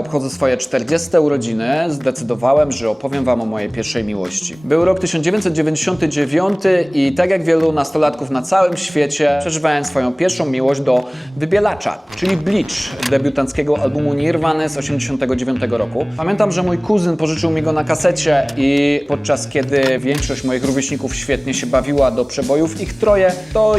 obchodzę swoje 40 urodziny, zdecydowałem, że opowiem Wam o mojej pierwszej miłości. Był rok 1999 i tak jak wielu nastolatków na całym świecie, przeżywałem swoją pierwszą miłość do wybielacza, czyli Bleach, debiutanckiego albumu Nirvany z 89 roku. Pamiętam, że mój kuzyn pożyczył mi go na kasecie i podczas kiedy większość moich rówieśników świetnie się bawiła do przebojów ich troje, to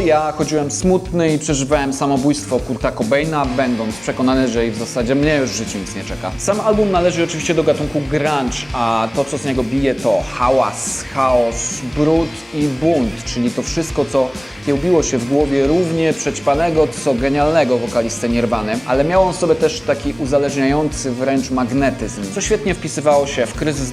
ja chodziłem smutny i przeżywałem samobójstwo Kurta Cobaina, będąc przekonany, że i w zasadzie mnie już w życiu nic nie czeka. Sam album należy oczywiście do gatunku grunge, a to co z niego bije to hałas, chaos, brud i bunt, czyli to wszystko co kiełbiło się w głowie równie przećpanego, co genialnego wokalistę Nirwany, ale miał on sobie też taki uzależniający wręcz magnetyzm, co świetnie wpisywało się w kryzys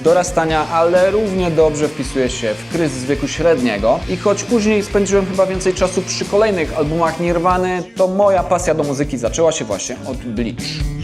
dorastania, ale równie dobrze wpisuje się w kryzys wieku średniego. I choć później spędziłem chyba więcej czasu przy kolejnych albumach Nirwany, to moja pasja do muzyki zaczęła się właśnie od Bleach.